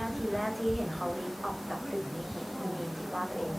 นาทีแรกที่เห็นเขาลิฟต์ออกจากตึกนี่คุณมีคิดว่าตัวเอง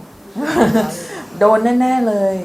โดนแน่ ๆ เลย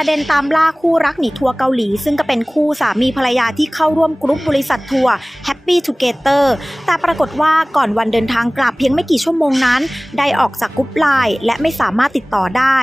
ประเด็นตามล่าคู่รักหนีทัวร์เกาหลี ซึ่งก็เป็นคู่สามีภรรยาที่เข้าร่วมกรุ๊ปบริษัททัวร์ Happy Together แต่ปรากฏว่าก่อนวันเดินทางกลับเพียงไม่กี่ชั่วโมงนั้น ได้ออกจากกรุ๊ปไลน์และไม่สามารถติดต่อได้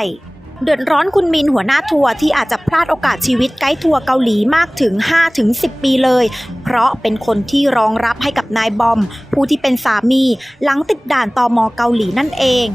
เดือดร้อนคุณมินหัวหน้าทัวร์ที่อาจจะพลาดโอกาสชีวิตไกด์ทัวร์เกาหลีมากถึง 5-10 ปีเลย เพราะเป็นคนที่รองรับให้กับนายบอม ผู้ที่เป็นสามี หลังติดด่านตอมเกาหลีนั่นเอง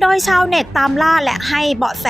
โดยชาวเน็ตตามล่าและให้เบาะแส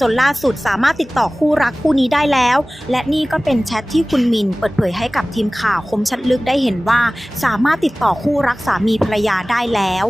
จนล่าสุดสามารถติดต่อคู่รักคู่นี้ได้แล้ว และนี่ก็เป็นแชทที่คุณมินเปิดเผยให้กับทีมข่าวคมชัดลึกได้เห็นว่า สามารถติดต่อคู่รักสามีภรรยาได้แล้ว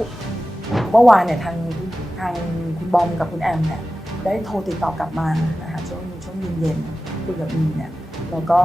เมื่อวานเนี่ยทางทางคุณบอมกับคุณแอมเนี่ยได้โทรติดต่อกลับมานะคะช่วงช่วงเย็นๆคุยกับมีนเนี่ยแล้วก็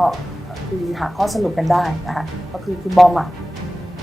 คุยหาข้อสรุปกันได้นะคะก็คือคุณบอมอะ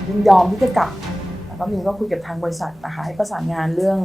ยินยอมที่จะกลับ ก็มีก็คุยกับทางบริษัทนะคะให้ประสานงานเรื่อง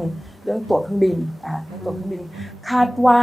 เรื่องตั๋วเครื่องบินนะคะเรื่องตั๋วเครื่องบิน คาดว่า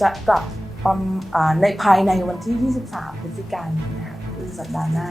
จะกลับประมอ่าในภายในวันที่ 23พฤศจิกายนนะคะคือสัปดาห์หน้า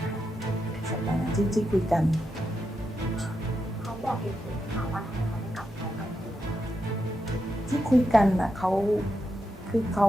นะคะสัปดาห์หน้าที่ที่คุยกัน เขาบอกเหตุผลไหมคะว่าทำไมเขาไม่กลับพร้อมกันทัวร์ที่คุยกันน่ะเขาคือเขา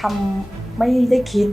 ทำไม่ได้คิด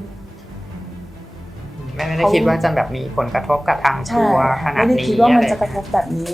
ไม่ไม่ได้เขาคิดว่าจะแบบมีผลกระทบกับทางใช่ทัวร์ขนาดไม่ได้นี้คิดว่ามันอไรจะกระทบแบบนี้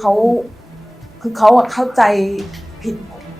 เขาคือเขาอะเข้าใจผิด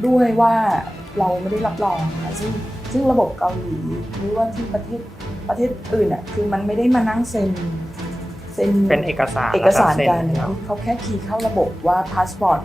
ด้วยว่าเราไม่ได้รับรองค่ะซึ่งซึ่งระบบเกาหลีหรือว่าที่ประเทศประเทศอื่นอะคือมันไม่ได้มานั่งเซ็นเซ็นเป็นเอกสารเอกสารแล้วกันเซ็นเขาแค่คีย์เข้าระบบว่าพาสปอร์ต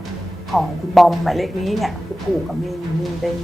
ของคุณบอมหมายเลขนี้เนี่ยคือผูกกับมินมินเป็น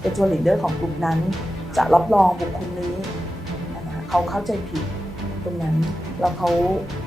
เป็นตัวลีดเดอร์ของกลุ่มนั้น จะรับรองบุคคลนี้นะคะเขาเข้าใจผิด ตรงนั้นแล้วเขา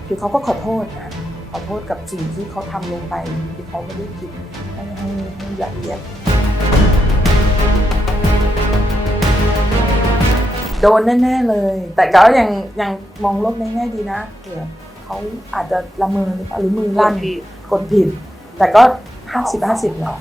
คือเขาก็ขอโทษนะขอโทษกับสิ่งที่เขาทำลงไปที่เขาไม่ได้คิดให้ให้ให้ละเอียดโดนแน่ๆเลย แต่ก็ยังยังมองโลกในแง่ดีนะเผื่อเขาอาจจะละเมอหรือเปล่าหรือมือลั่นกดผิด แต่ก็ห้าสิบห้าสิบแล้ว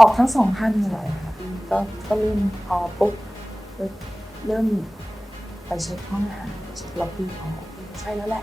ออกทั้งสองท่านเลยค่ะก็ก็เริ่มพอปุ๊บเริ่ม เริ่มไปเช็คห้องอาหารเช็คล็อบบี้ของใช่แล้วแหละ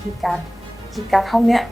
คีย์การ์ดคีย์การ์ดห้องเนี้ย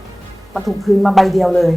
มันถูกคืนมาใบเดียวเลย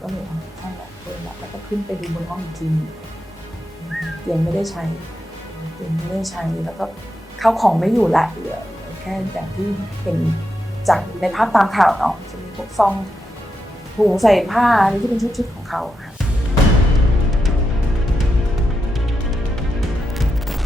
ก็เลยเอาใช่และเดินละแล้วก็ขึ้นไปดูบนห้องจริงเตียงไม่ได้ใช้เตียงไม่ได้ใช้แล้วก็เข้าของไม่อยู่ละเหลือเหลือแค่อย่างที่เห็นจากในภาพตามข่าวเนาะจะมีพวกซองถุงใส่ผ้าอะไรที่เป็นชุดๆของเขาค่ะ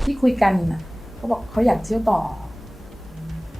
ที่คุยกันน่ะ เขาบอกเขาอยากเที่ยวต่อ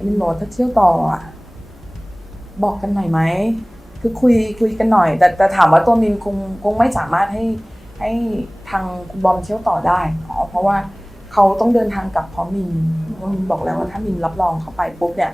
มินบอกถ้าเที่ยวต่ออะบอกกันหน่อยไหมคือคุยคุยกันหน่อย แต่แต่ถามว่าตัวมินคงคงไม่สามารถให้ให้ทางคุณบอมเที่ยวต่อได้อ๋อเพราะว่าเขาต้องเดินทางกลับพร้อมมินมินบอกแล้วว่าถ้ามินรับรองเขาไปปุ๊บเนี่ย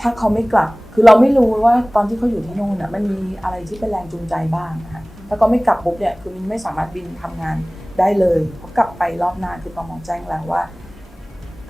ถ้าเขาไม่กลับ คือเราไม่รู้ว่าตอนที่เขาอยู่ที่โน่นน่ะมันมีอะไรที่เป็นแรงจูงใจบ้างนะคะถ้าเขาไม่กลับปุ๊บเนี่ยคือมินไม่สามารถบินทำงานได้เลยเพราะกลับไปรอบหน้าคือตมแจ้งแล้วว่า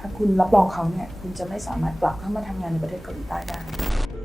ถ้าคุณรับรองเขาเนี่ยคุณจะไม่สามารถกลับเข้ามาทำงานในประเทศเกาหลีใต้ได้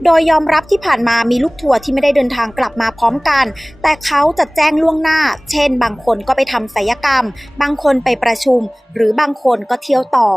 โดยยอมรับที่ผ่านมามีลูกทัวร์ที่ไม่ได้เดินทางกลับมาพร้อมกัน แต่เขาจะแจ้งล่วงหน้า เช่น บางคนก็ไปทำศัลยกรรม บางคนไปประชุม หรือบางคนก็เที่ยวต่อ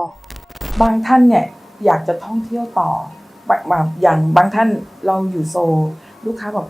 บางท่านเนี่ยอยากจะท่องเที่ยวต่อบางบางอย่างบางท่านเราอยู่โซลลูกค้าบอก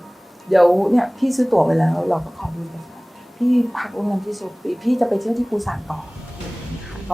เดี๋ยวเนี่ยพี่ซื้อตั๋วไปแล้ว เราก็ขอดูเอกสารพี่พักโรงแรมที่โซลปีพี่จะไปเที่ยวที่ปูซานต่อก็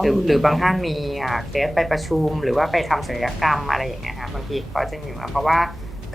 หรือมีหรือบางท่านมีอ่าเคสไปประชุม หรือว่าไปทำศัลยกรรมอะไรอย่างเงี้ยครับบางทีก็จะมีมาเพราะว่า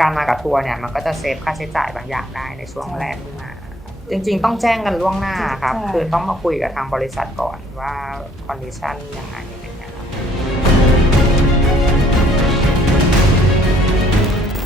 การมากับทัวร์เนี่ยมันก็จะเซฟค่าใช้จ่ายบางอย่างได้ในช่วงแรกที่มาครับจริงๆ ต้องแจ้งกันล่วงหน้าครับ คือต้องมาคุยกับทางบริษัทก่อนว่าคอนดิชันยังไงอะไรเงี้ยครับ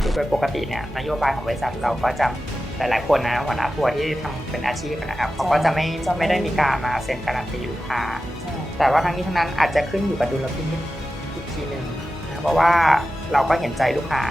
คือโดยปกติเนี่ยนโยบายของบริษัทเราก็จะหลายๆคนนะหัวหน้าทัวร์ที่ทำเป็นอาชีพนะครับเขาก็จะไม่ไม่ได้มีการมาเซ็นการันตีลูกค้าใช่ แต่ว่าทั้งนี้ทั้งนั้นอาจจะขึ้นอยู่กับดุลพินิจอีกทีหนึ่งนะเพราะว่าเราก็เห็นใจลูกค้า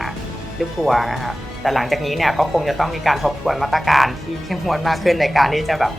ลูกทัวร์นะครับแต่หลังจากนี้เนี่ยก็คงจะต้องมีการทบทวนมาตรการที่เข้มงวดมากขึ้นในการที่จะแบบ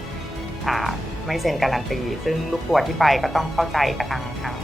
อ่าไม่เซ็นการันตี ซึ่งลูกทัวร์ที่ไปก็ต้องเข้าใจกับทางทาง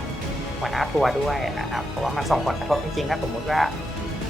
หัวหน้าทัวร์ด้วยนะครับเพราะว่ามันส่งผลกระทบจริงๆถ้าสมมุติว่า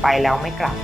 ไปแล้วไม่กลับ